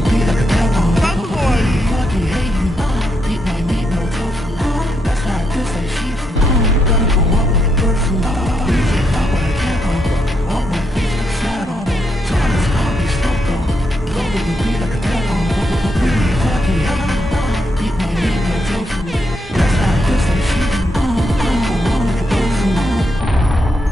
be.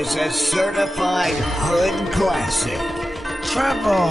Is a certified hood classic.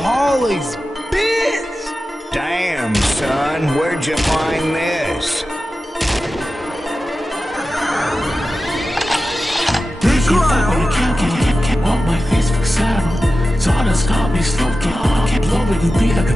Hawley's Bits! Damn, son, where'd you find this? Want my Facebook saddle got me smoking Low but you like a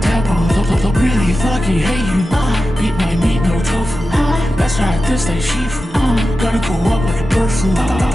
Really fucking hate you Beat my meat, no tofu That's right, this ain't Shifu uh, Gonna go up like a flu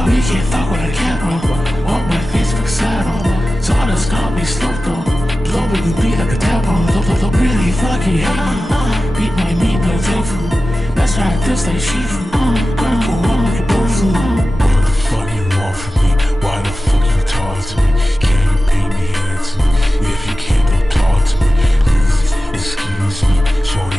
We can't fuck with a camera Want my face Facebook saddle So others got me smoking Low but you beat like a tadpole Really fucking hate you uh, Beat my meat, no tofu That's right, this ain't Shifu uh, Gonna go up like a bird flu What the fuck you want from me? Why the fuck you talk to me? Can you pay me handsome? If you can't, don't talk to me. Please excuse me.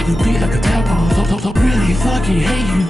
But you beat like a tadpole. Really fucking hate you.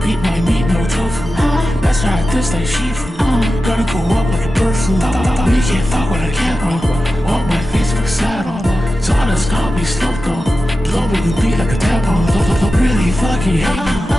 Beat my meat, no tofu. Uh, that's right, this ain't Shifu. Uh, gonna go up like a bird flu. We can't fuck with a camera. Want my Facebook saddle. So others got me smoking. Low but you beat like a tadpole. Really fucking hate you. Uh,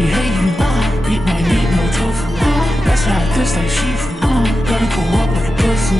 Fucking hate you. Beat my meat, no tofu. That's right, this ain't Shifu. Gonna go up like a flu.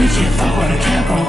We can't fuck with a camera.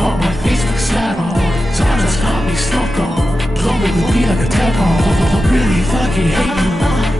Want my Facebook saddle. So others got me smoking. Low but you beat like a tadpole. Really fucking hate you.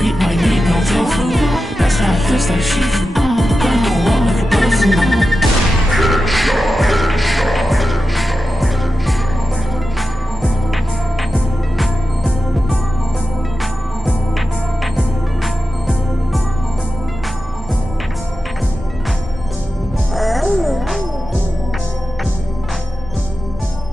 Beat my meat, no tofu. That's right, this ain't Shifu.